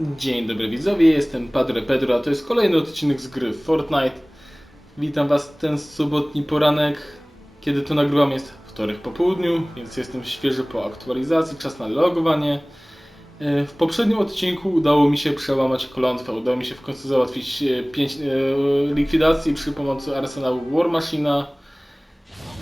Dzień dobry widzowie, jestem Padre Pedro, a to jest kolejny odcinek z gry Fortnite. Witam was ten sobotni poranek. Kiedy to nagrywam jest wtorek po południu, więc jestem świeży po aktualizacji, czas na logowanie. E, W poprzednim odcinku udało mi się przełamać klątwę, udało mi się w końcu załatwić 5 likwidacji przy pomocy arsenału War Machina.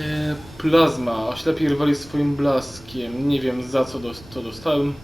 E, Plazma, oślepi rywali swoim blaskiem. Nie wiem za co to dostałem,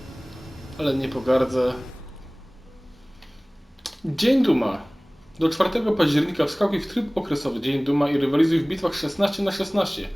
ale nie pogardzę. Dzień Duma. Do 4 października wskakuj w tryb okresowy Dzień Duma i rywalizuj w bitwach 16 na 16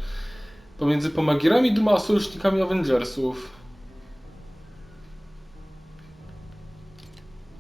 pomiędzy pomagierami Duma a sojusznikami Avengersów.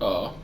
O.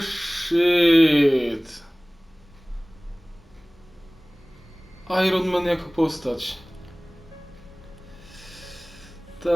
Shit. Iron Man jako postać.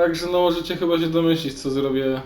Także no możecie chyba się domyślić co zrobię.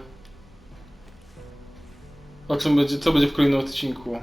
O czym będzie, co będzie w kolejnym odcinku.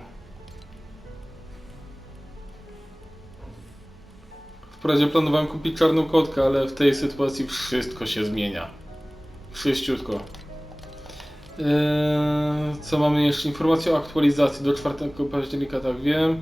Wprawdzie planowałem kupić czarną kotkę, ale w tej sytuacji wszystko się zmienia. Wszyściutko. Eee, co mamy jeszcze? Informacje o aktualizacji do 4 października, tak wiem.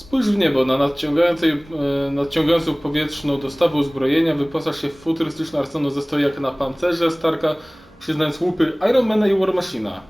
Spójrz w niebo na e, nadciągającą powietrzną dostawę uzbrojenia, wyposaż się w futurystyczny arsenał ze stojaka na pancerze Starka, przyznając łupy Ironmana i War Machina.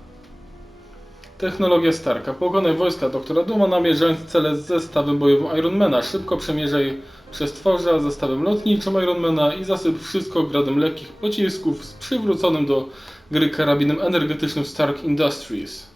Technologia Starka. Pokonaj wojska doktora Duma, namierzając cele z zestawem bojowym Ironmana. Szybko przemierzaj przez tworza zestawem lotniczym Ironmana i zasyp wszystko gradem lekkich pocisków z przywróconym do gry karabinem energetycznym Stark Industries.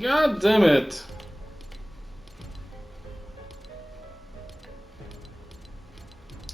God damn it!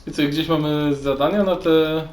I co, gdzieś mamy zadania na te...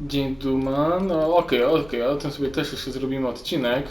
Dzień Duma, no okej, okej, o tym sobie też jeszcze zrobimy odcinek.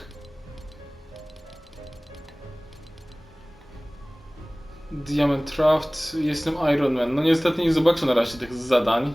Diamond Raft, jestem Iron Man. No niestety nie zobaczę na razie tych zadań,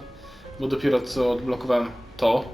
bo dopiero co odblokowałem to.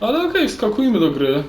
Ale okej, wskakujmy do gry.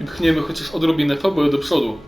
I pchniemy chociaż odrobinę fabuły do przodu.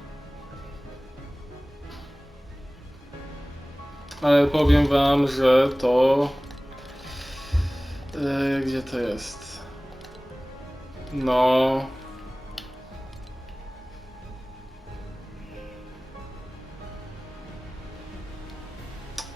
Ale powiem wam, że to... E, gdzie to jest? No...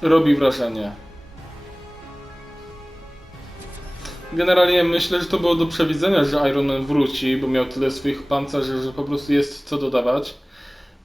Robi wrażenie. Generalnie myślę, że to było do przewidzenia, że Iron Man wróci, bo miał tyle swoich pancerzy, że po prostu jest co dodawać.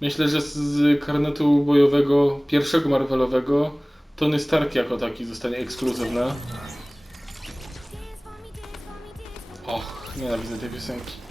Myślę, że z karnetu bojowego pierwszego Marvelowego Tony Stark jako taki zostanie ekskluzywny. Och, nienawidzę tej piosenki.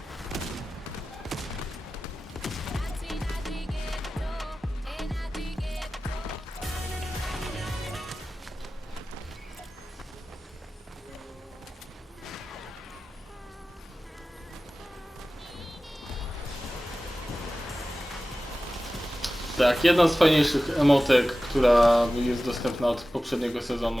Tak, jedna z fajniejszych emotek, która jest dostępna od poprzedniego sezonu.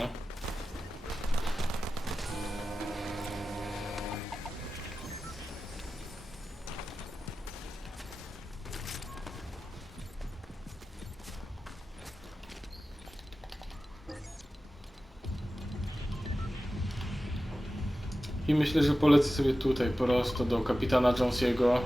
I myślę, że polecę sobie tutaj prosto do kapitana Jonesiego.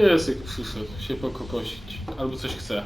Piesek przyszedł się pokokosić. Albo coś chce.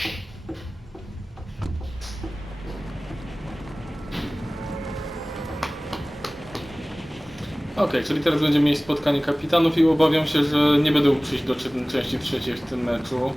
Okej, czyli teraz będziemy mieć spotkanie kapitanów i obawiam się, że nie będę przyjść do części trzeciej w tym meczu.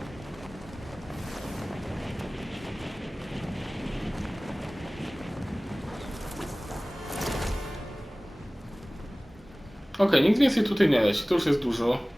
Okej, nikt więcej tutaj nie leci, to już jest dużo.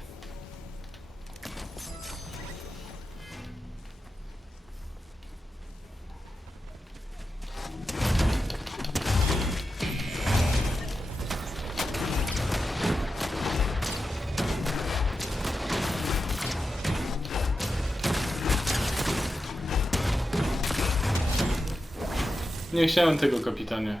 Nie chciałem tego, kapitanie.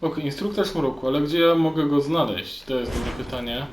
Ok, instruktor mroku, ale gdzie ja mogę go znaleźć? To jest dobre pytanie.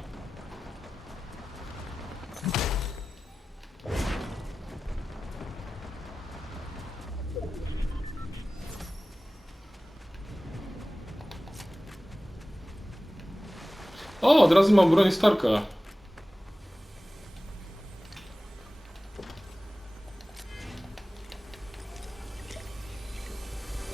O, od razu mam broń Starka.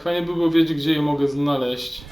Tak, fajnie by było wiedzieć, gdzie je mogę znaleźć.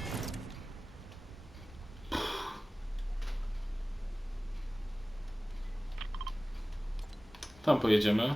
Tam pojedziemy.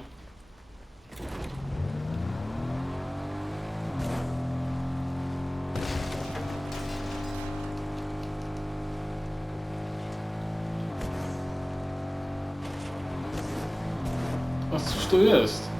A cóż to jest?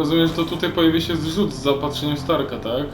Rozumiem, że to tutaj pojawi się zrzut z zaopatrzeniem Starka, tak?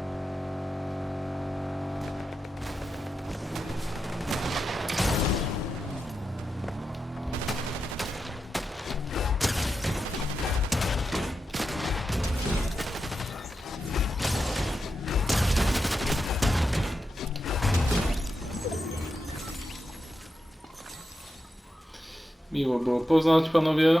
Miło było poznać, panowie.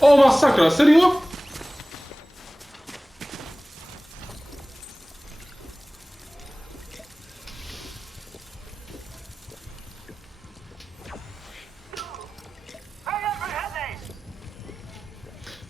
O, masakra, serio?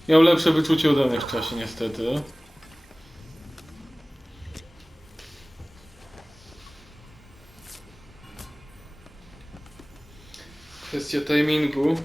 Miał lepsze wyczucie ode mnie w czasie, niestety. Kwestia timingu.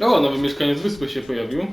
O, nowy mieszkaniec wyspy się pojawił.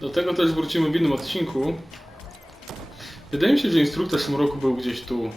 Do tego też wrócimy w innym odcinku. Wydaje mi się, że instruktor Szmroku był gdzieś tu.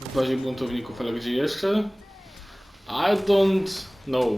W bazie buntowników, ale gdzie jeszcze? I don't know.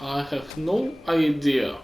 I have no idea.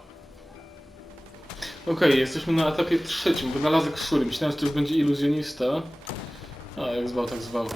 Okej, jesteśmy na etapie trzecim. Wynalazek szury. Myślałem, że to już będzie iluzjonista. Jak zwał, tak zwał.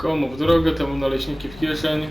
Komu w drogę, temu naleśniki w kieszeń.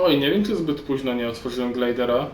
Oj, nie wiem, czy zbyt późno nie otworzyłem glidera.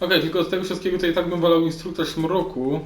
Okej, tylko z tego wszystkiego to i tak bym wolał instruktor mroku,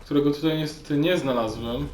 którego tutaj niestety nie znalazłem.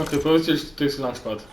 Okej, powiedzcie, że to jest launchpad.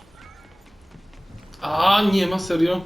A nie ma, serio?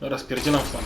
Teraz pierdzielam stąd.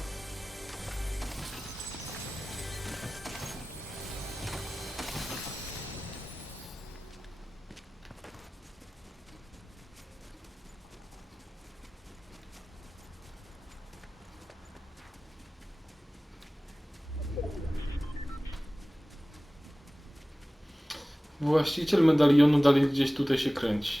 Właściciel medalionu dalej gdzieś tutaj się kręci.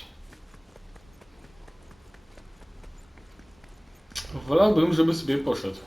Wolałbym, żeby sobie poszedł.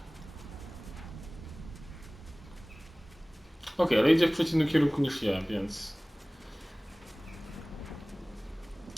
Okej, ale idzie w przeciwnym kierunku niż ja, więc...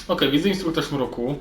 Okej, widzę instruktorz mroku.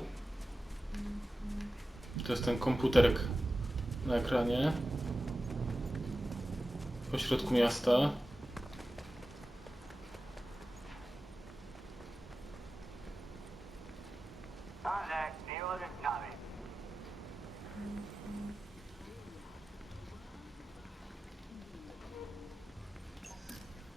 To jest ten komputerek na ekranie. Po środku miasta.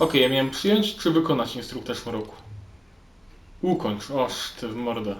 Okej, ja miałem przyjąć czy wykonać instruktaż mroku? Ukończ, oż ty w mordę.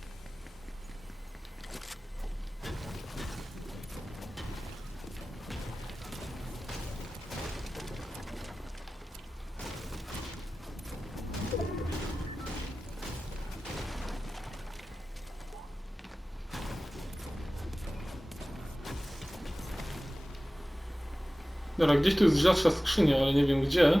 Dobra, gdzieś tu jest rzadsza skrzynia, ale nie wiem gdzie.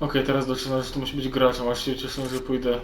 Okej, teraz doczytam, że to musi być graczem, aż się cieszę, że pójdę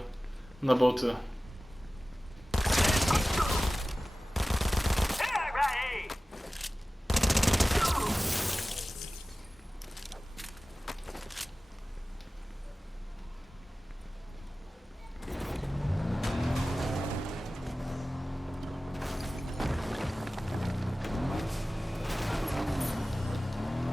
na boty.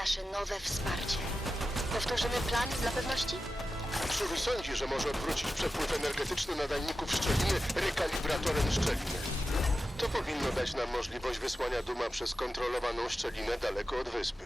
Nasze nowe wsparcie. Powtórzymy plan dla pewności? Krzywy sądzi, że może odwrócić przepływ energetyczny nadajników szczeliny rekalibratorem szczeliny. To powinno dać nam możliwość wysłania Duma przez kontrolowaną szczelinę daleko od wyspy.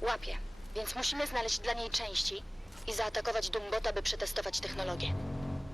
Łapie. Więc musimy znaleźć dla niej części i zaatakować Dumbota, by przetestować technologię.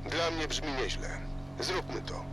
Dla mnie brzmi nieźle. Zróbmy to.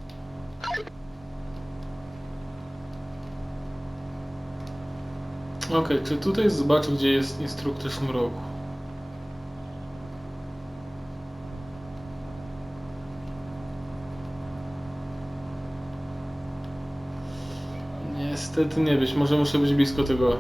Okej, czy tutaj zobaczę, gdzie jest instruktorz mroku? Niestety nie być. Może muszę być blisko tego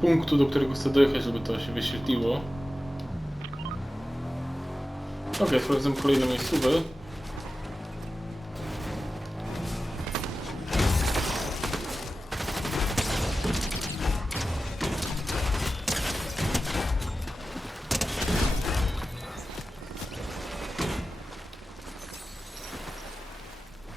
punktu, do którego chcę dojechać, żeby to się wyświetliło. Okej, sprawdzam kolejne miejscówę.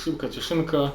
Szybka cieszynka.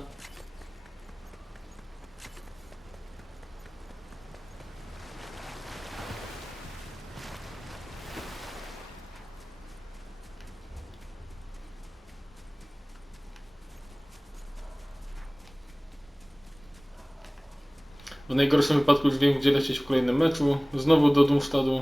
W najgorszym wypadku wiem, gdzie lecieć w kolejnym meczu. Znowu do Dumstadu.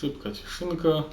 Szybka cieszynka.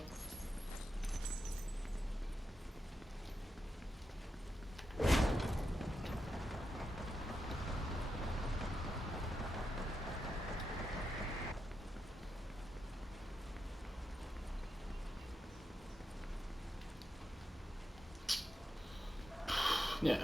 Nie.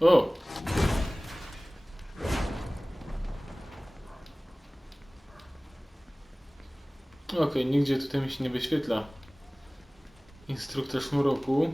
O! Okej, nigdzie tutaj mi się nie wyświetla. Instruktor mroku.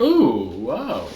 Uuu, wow.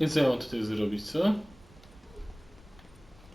I co ja mam tutaj zrobić, co?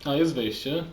A, jest wejście.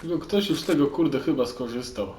Tylko ktoś już tego kurde chyba skorzystał.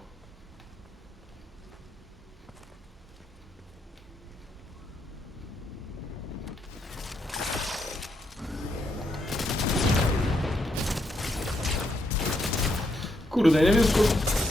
Kurde, nie wiem skąd...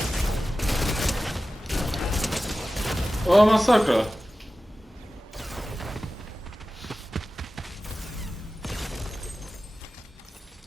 O, masakra.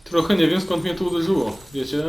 Trochę nie wiem skąd mnie tu uderzyło, wiecie?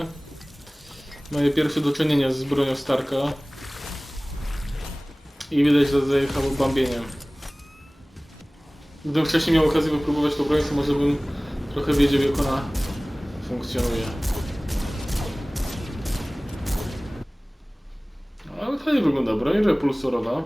Moje pierwsze do czynienia z bronią Starka. I widać, że zajechało bambieniem. Gdybym wcześniej miał okazję wypróbować tą broń, to może bym trochę wiedział jak ona funkcjonuje. Ale fajnie wygląda broń repulsorowa.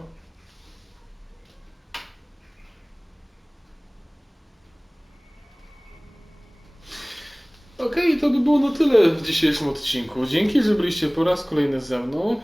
Okej, to by było na tyle w dzisiejszym odcinku. Dzięki, że byliście po raz kolejny ze mną.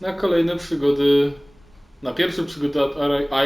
Na kolejne przygody, na pierwsze przygody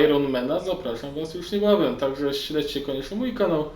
Ironmana zapraszam Was już niebawem. Także śledźcie koniecznie mój kanał,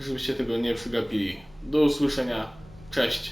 żebyście tego nie przegapili. Do usłyszenia. Cześć.